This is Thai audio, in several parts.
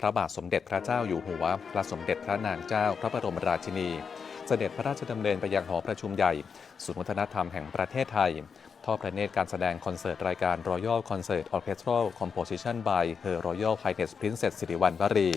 พระบาทสมเด็จพระเจ้าอยู่หัว พระสมเด็จพระนางเจ้า พระบรมราชินี เสด็จพระราชดำเนินไปยังหอประชุมใหญ่ ศูนย์วัฒนธรรมแห่งประเทศไทย ทอดพระเนตรการแสดงคอนเสิร์ตรายการ Royal Concert Orchestral Composition by Her Royal Highness Princess สิริวัณวรี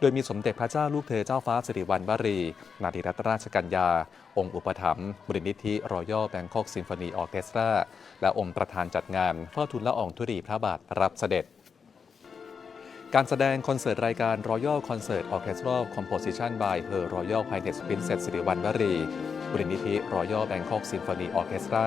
โดยมีสมเด็จพระเจ้าลูกเธอเจ้าฟ้าสิริวัณวรี นาธิรัตนราชกัญญา องค์อุปถัมภ์บรินิธิ Royal Bangkok Symphony Orchestra และองค์ประธานจัดงานเฝ้าทูลละอองธุรีพระบาทรับเสด็จการแสดงคอนเสิร์ตรายการ Royal Concert Orchestral Composition by Her Royal Highness Princess สิริวัณวรี บรินิธิ Royal Bangkok Symphony Orchestra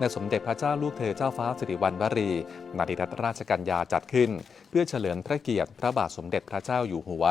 ในสมเด็จพระเจ้าลูกเธอเจ้าฟ้าสิริวัณวรีนาริรัตนราชกัญญาจัดขึ้น เพื่อเฉลิมพระเกียรติพระบาทสมเด็จพระเจ้าอยู่หัว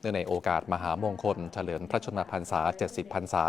เนื่องในโอกาสมหามงคล เฉลิมพระชนมพรรษา 70 พรรษา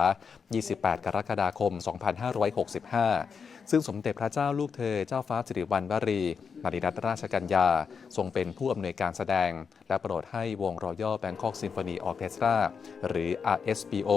28 กรกฎาคม 2565 ซึ่งสมเด็จพระเจ้าลูกเธอเจ้าฟ้าสิริวัณวรีนาริรัตนราชกัญญา ทรงเป็นผู้อำนวยการแสดง และโปรดให้วง Royal Bangkok Symphony Orchestra หรือ RSPO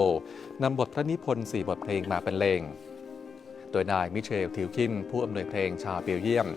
นำบทพระนิพนธ์4 บทเพลงมาเป็นเลง โดยนายมิเชลทิวคิน ผู้อำนวยเพลงชาวเบลเยียม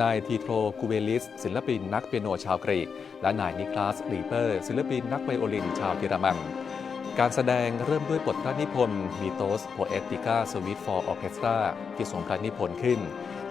นายทีโทรกูเวลิส ศิลปินนักเปียโนชาวกรีก และนายนิคลัสลีเปอร์ ศิลปินนักไวโอลินชาวเยอรมันการแสดงเริ่มด้วยบทพระนิพนธ์มีโตสโพเอติก้าสวิตฟอร์ออเคสตราที่ทรงพระนิพนธ์ขึ้น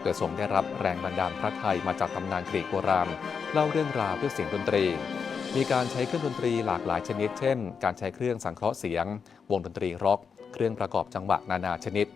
โดยทรงได้รับแรงบันดาลพระไทยมาจากตำนานกรีกโบราณ เล่าเรื่องราวด้วยเสียงดนตรี มีการใช้เครื่องดนตรีหลากหลายชนิด เช่น การใช้เครื่องสังเคราะห์เสียง วงดนตรีร็อก เครื่องประกอบจังหวะนานาชนิด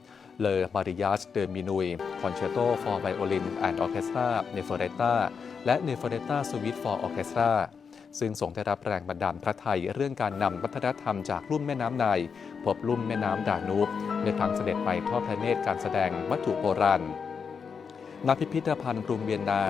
เลอมาริยาสเดอมินุยคอนแชตโตฟอร์ไวโอลินแอนด์ออเคสตราเนเฟเรตาและเนเฟเรตาสวิตฟอร์ออเคสตราซึ่งทรงได้รับแรงบันดาลพระไทยเรื่องการนำวัฒนธรรมจากลุ่มแม่น้ำไนายพบลุ่มแม่น้ำดานูบในทางเสด็จไปทอดพระเนตรการแสดงวัตถุโบราณ ณพิพิธภัณฑ์กรุงเวียนนา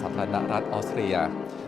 สาธารณรัฐออสเตรีย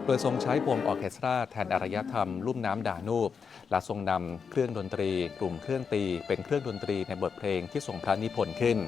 โดยทรงใช้วงออเคสตราแทนอารยธรรมลุ่มน้ำดานูบ และทรงนำเครื่องดนตรี กลุ่มเครื่องตี เป็นเครื่องดนตรีในบทเพลงที่ทรงพระนิพนธ์ขึ้น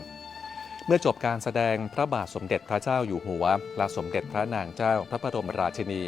เมื่อจบการแสดงพระบาทสมเด็จพระเจ้าอยู่หัว และสมเด็จพระนางเจ้าพระบรมราชินี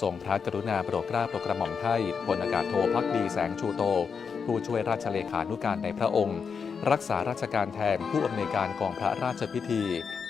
ทรงพระกรุณาโปรดเกล้าโปรดกระหม่อมให้พลอากาศโทพักดีแสงชูโต ผู้ช่วยราชเลขานุการในพระองค์ รักษาราชการแทนผู้อำนวยการกองพระราชพิธี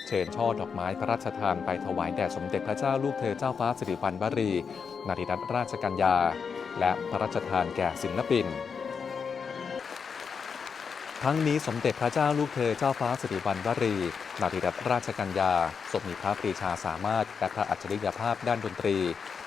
เชิญช่อดอกไม้พระราชทานไปถวายแด่สมเด็จพระเจ้าลูกเธอเจ้าฟ้าสิริวัณวรีนาริรัตนราชกัญญา และพระราชทานแก่ศิลปิน ทั้งนี้สมเด็จพระเจ้าลูกเธอเจ้าฟ้าสิริวัณวรีนาริรัตราชกัญญาทรงมีพระปรีชาสามารถและพระอัจฉริยภาพด้านดนตรี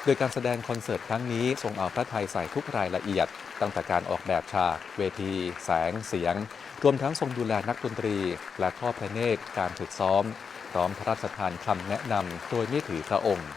โดยการแสดงคอนเสิร์ตครั้งนี้ทรงเอาพระไทยใส่ทุกรายละเอียด ตั้งแต่การออกแบบฉาก เวที แสง เสียง รวมทั้งทรงดูแลนักดนตรี และทอพระเนตรการฝึกซ้อม พร้อมพระราชทานคำแนะนำโดยไม่ถือพระองค์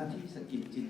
้าที่สกิดจิต